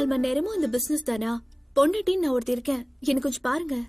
நாலு மணி நேரமும் இந்த பிசினஸ் தானா? பொண்டாட்டின்னு நான் ஒருத்தி இருக்கேன். எனக்கு கொஞ்சம் பாருங்க.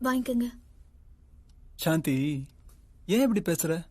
வாங்கிக்கோங்க. சாந்தி ஏன் இப்படி பேசுற?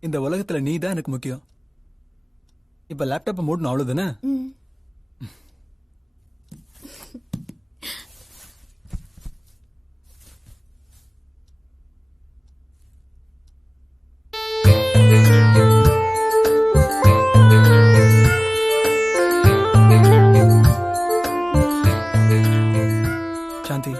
இந்த உலகத்துல நீ தான் எனக்கு முக்கியம். இப்ப லேப்டாப்பை மூடணும் அவ்வளவுதானே? ம்.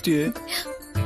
கண்டுபிடிச்சிட்டியே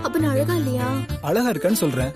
அப்ப நான் அழகா இல்லையா? அழகா இருக்கான்னு சொல்றேன்.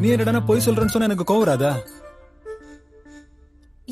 நீ என்னடா போய் சொல்றேன்னு சொன்னா எனக்கு கோவம் வராதா?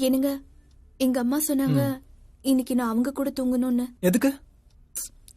என்னங்க எங்க அம்மா சொன்னாங்க இன்னைக்கு நான் அவங்க கூட தூங்கணும்னு. எதுக்கு?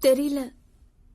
தெரியல.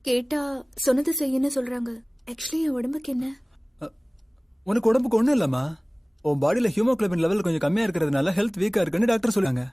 கேட்டா சொன்னது செய்யன்னு சொல்றாங்க. ஆக்சுவலி என் உடம்புக்கு என்ன? உனக்கு உடம்புக்கு ஒண்ணும் இல்லம்மா. உன் பாடியில ஹியூமோகுளோபின் லெவல் கொஞ்சம் கம்மியா இருக்கிறதுனால ஹெல்த் வீக்கா இருக்குன்னு டாக்டர் சொல்லுவாங்க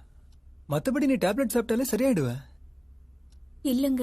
மத்தபடி நீ டேப்லெட் சாப்பிட்டாலே சரியாயிடுவ. இல்லங்க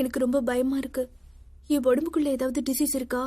எனக்கு ரொம்ப பயமா இருக்கு. என் உடம்புக்குள்ள ஏதாவது டிசீஸ் இருக்கா?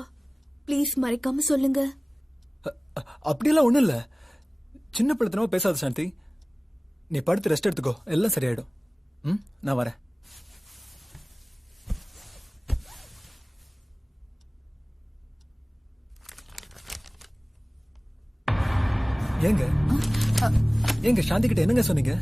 ப்ளீஸ் மறைக்காம சொல்லுங்க. அப்படியெல்லாம் ஒண்ணும் இல்ல. சின்ன பிள்ளைத்தனமா பேசாத சாந்தி. நீ படுத்து ரெஸ்ட் எடுத்துக்கோ. எல்லாம் சரியாயிடும். ம் நான் வரேன். ஏங்க? ஏங்க சாந்தி கிட்ட என்னங்க சொன்னீங்க?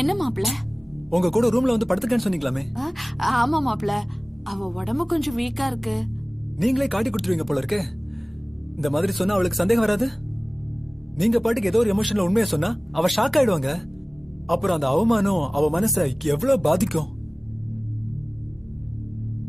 என்ன மாப்ள உங்க கூட ரூம்ல வந்து படுத்துக்கன்னு சொன்னீங்களாமே? ஆமா மாப்ள அவ உடம்பு கொஞ்சம் வீக்கா இருக்கு. நீங்களே காட்டி கொடுத்துருவீங்க போல இருக்கே. இந்த மாதிரி சொன்னா அவளுக்கு சந்தேகம் வராது? நீங்க பாட்டுக்கு ஏதோ ஒரு எமோஷன்ல உண்மையை சொன்னா அவ ஷாக் ஆயிடுவாங்க. அப்புறம் அந்த அவமானம் அவ மனச எவ்வளவு பாதிக்கும்?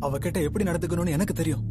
அவகிட்ட எப்படி நடந்துக்கணும்னு எனக்கு தெரியும்.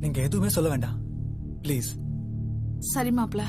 நீங்க எதுவுமே சொல்ல வேண்டாம். ப்ளீஸ் சரி மாப்ள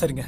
சரிங்க.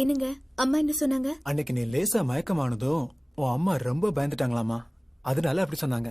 என்னங்க? அம்மா என்ன சொன்னாங்க? அன்னைக்கு நீ லேசா மயக்கமானதும் உன் அம்மா ரொம்ப பயந்துட்டாங்களாமா அதனால அப்படி சொன்னாங்க.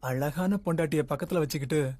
அழகான பொண்டாட்டிய பக்கத்துல வச்சுக்கிட்டு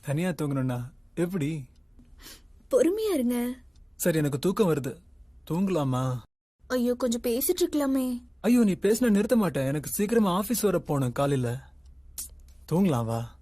தனியா தூங்கணும்னா எப்படி? பொறுமையா இருங்க. சரி எனக்கு தூக்கம் வருது. தூங்கலாமா? ஐயோ கொஞ்சம் பேசிட்டு இருக்கலாமே. ஐயோ நீ பேசின நிறுத்த மாட்டேன். எனக்கு சீக்கிரமா ஆபீஸ் வர போகணும் காலையில. தூங்கலாம் வா.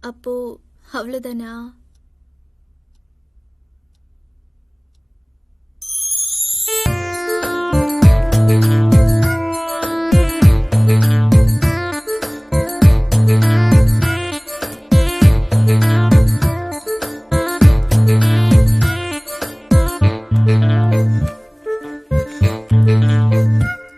அப்போ அவ்வளவுதானா?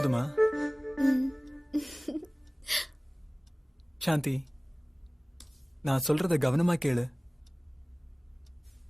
போதுமா. சாந்தி நான் சொல்றத கவனமா கேளு.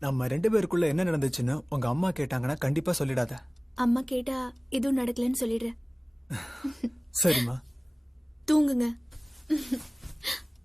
நம்ம ரெண்டு பேருக்குள்ள என்ன நடந்துச்சுன்னு உங்க அம்மா கேட்டாங்கன்னா கண்டிப்பா சொல்லிடாத. அம்மா கேட்டா எதுவும் நடக்கலன்னு சொல்லிடுறேன் சரிம்மா. தூங்குங்க.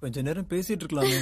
கொஞ்ச நேரம் பேசிட்டு இருக்கலாமே.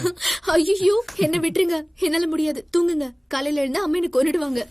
ஐயோ என்ன விட்டுருங்க. என்னால முடியாது. தூங்குங்க. காலையில எழுந்தா அம்மா எனக்கு கொன்னுடுவாங்க.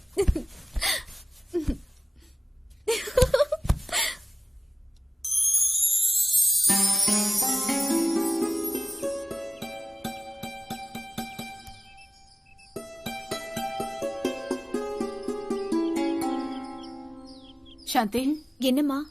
சாந்தி என்னம்மா?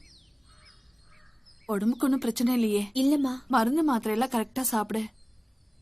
உடம்புக்கு ஒன்றும் பிரச்சனை இல்லையே. இல்லம்மா. மருந்து மாத்திரை எல்லாம் கரெக்டா சாப்பிடு.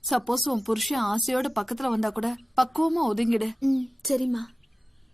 சப்போஸ் உன் புருஷன் ஆசையோட பக்கத்துல வந்தா கூட பக்குவமா ஒதுங்கிடு. ம் சரிம்மா.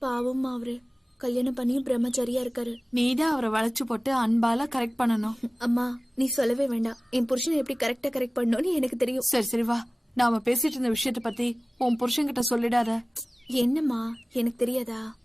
பாவம்மா அவரு. கல்யாணம் பண்ணியும் பிரம்மச்சாரியா இருக்காரு. நீதான் அவரை வளைச்சு போட்டு அன்பால கரெக்ட் பண்ணணும். அம்மா நீ சொல்லவே வேண்டாம். என் புருஷனை எப்படி கரெக்டா கரெக்ட் பண்ணணும்னு எனக்கு தெரியும். சரி சரி வா. நாம பேசிட்டு இருந்த விஷயத்த பத்தி உன் புருஷன்கிட்ட சொல்லிடாத. என்னம்மா எனக்கு தெரியாதா?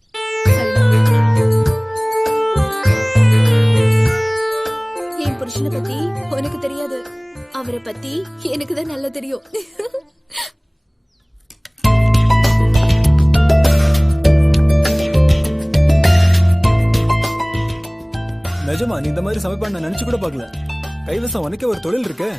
சரி என் புருஷனை பத்தி உனக்கு தெரியாது. அவரை பத்தி எனக்கு தான் நல்லா தெரியும். நிஜமா நீ இந்த மாதிரி சமைப்பான்னு நான் நினைச்சு கூட பார்க்கல. கைவசம் உனக்கே ஒரு தொழில் இருக்கு.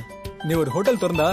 நீ ஒரு ஹோட்டல் திறந்தா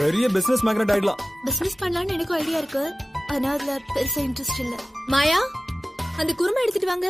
பெரிய பிசினஸ் மேக்னட் ஆயிடலாம். பிசினஸ் பண்ணலாம்னு எனக்கும் ஐடியா இருக்கு. ஆனா அதுல பெருசா இன்ட்ரெஸ்ட் இல்ல. மாயா அந்த குருமா எடுத்துட்டு வாங்க.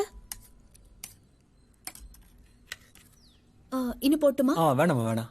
இன்னும் போட்டுமா? ஆ வேணாமா வேணாம்.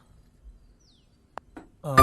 ஆ,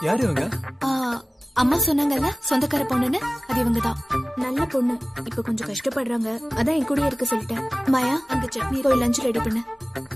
யாரு இவங்க? ஆ, அம்மா சொன்னாங்கல்ல சொந்தக்கார பொண்ணுன்னு? அது இவங்க தான் நல்ல பொண்ணு. இப்ப கொஞ்சம் கஷ்டப்படுறாங்க. அதான் என் கூடயே இருக்க சொல்லிட்டேன். மாயா அந்த சட்னி போய் லஞ்ச் ரெடி பண்ணு.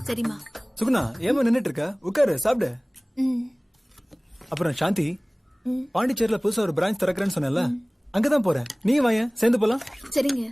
சரிம்மா. சுகுணா ஏமா நின்னுட்டு இருக்க உட்காரு சாப்பிடு. ம். அப்புறம் சாந்தி. பாண்டிச்சேரியில புதுசா ஒரு பிரான்ச் திறக்கிறேன்னு சொன்னேன்ல அங்கதான் போறேன். நீ வாயேன் சேர்ந்து போலாம். சரிங்க.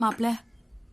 மாப்ள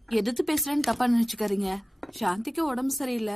எதிர்த்து பேசுறேன்னு தப்பா நினைச்சுக்காதீங்க. சாந்திக்கு உடம்பு சரியில்லை.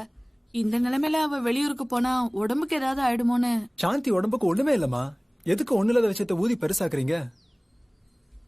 இந்த நிலைமையில அவ வெளியூருக்கு போனா உடம்புக்கு ஏதாவது ஆயிடுமோன்னு. சாந்தி உடம்புக்கு ஒண்ணுமே இல்லம்மா. எதுக்கு ஒண்ணு இல்லாத விஷயத்த ஊதி பெருசாக்குறீங்க?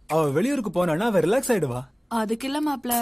அவ வெளியூருக்கு போனான்னா அவ ரிலாக்ஸ் ஆயிடுவா. அதுக்கு இல்ல மாப்ள.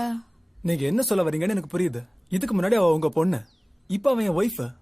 நீங்க என்ன சொல்ல வரீங்கன்னு எனக்கு புரியுது. இதுக்கு முன்னாடி அவ உங்க பொண்ணு. இப்ப அவன் என் ஒய்ஃப்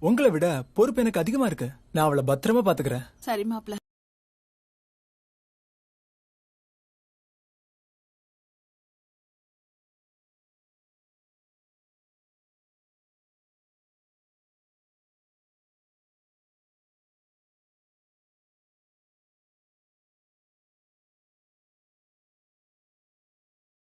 உங்களை விட பொறுப்பு எனக்கு அதிகமா இருக்கு. நான் அவளை பத்திரமா பாத்துக்கிறேன். சரி மாப்ள.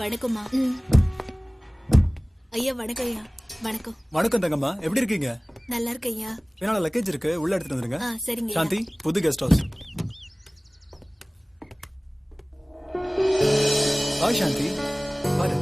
வணக்கம்மா. ஐயா வணக்கம் ஐயா. வணக்கம். வணக்கம் தங்கம்மா. எப்படி இருக்கீங்க? நல்லா இருக்கு ஐயா. என்னால லக்கேஜ் இருக்கு. உள்ள எடுத்துட்டு வந்துருங்க. ஆ சரிங்க ஐயா. சாந்தி புது கெஸ்ட் ஹவுஸ் வா சாந்தி. பாரு.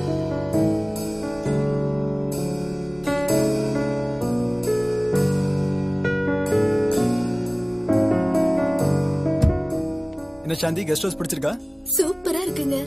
என்ன சாந்தி கெஸ்ட் ஹவுஸ் பிடிச்சிருக்கா? சூப்பரா இருக்குங்க.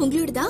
உங்களோடதா?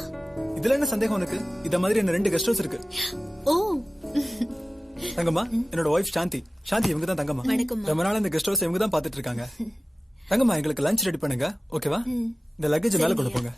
இதுல என்ன சந்தேகம் உனக்கு? இத மாதிரி என்ன ரெண்டு கெஸ்ட் ஹவுஸ் இருக்கு? ஓ. தங்கம்மா என்னோட ஒய்ஃப் சாந்தி. சாந்தி இவங்க தான் தங்கம்மா. ரொம்ப நாள் இந்த கெஸ்ட் ஹவுஸ் இவங்க தான் பாத்துட்டு இருக்காங்க தங்கம்மா எங்களுக்கு லஞ்ச் ரெடி பண்ணுங்க. ஓகேவா இந்த லக்கேஜ் மேல கொண்டு போங்க.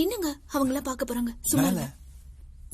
என்னங்க அவங்கள பார்க்க போறாங்க? சும்மா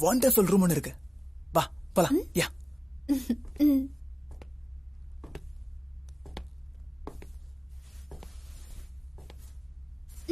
வண்டர்ஃபுல் ரூம் ஒன்று இருக்கு. வா போலாம். யா ம்.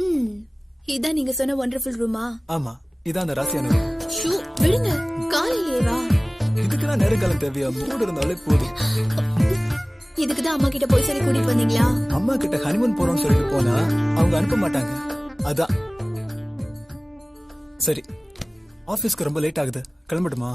ம் இதான் நீங்க சொன்ன ஒண்டர்ஃபுல் ரூமா ஆமா இதான் அந்த ராசியான room. ஷூ விடுங்க காலையிலேயே வா இதுக்கெல்லாம் நேரங்காலம் தேவையா? மூடு இருந்தாலே போதும். இதுக்கு தான் அம்மா கிட்ட போய் சொல்லி கூட்டிட்டு வந்தீங்களா? அம்மா கிட்ட ஹனிமூன் போறோம்னு சொல்லிட்டு போனா அவங்க அனுப்ப மாட்டாங்க. அதான். சரி ஆபீஸ்க்கு ரொம்ப லேட் ஆகுது. கிளம்பட்டுமா?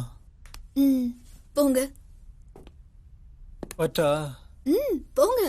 ம் போங்க. வட்டா ம் போங்க.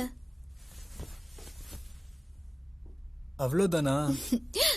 அவ்வளவுதானா?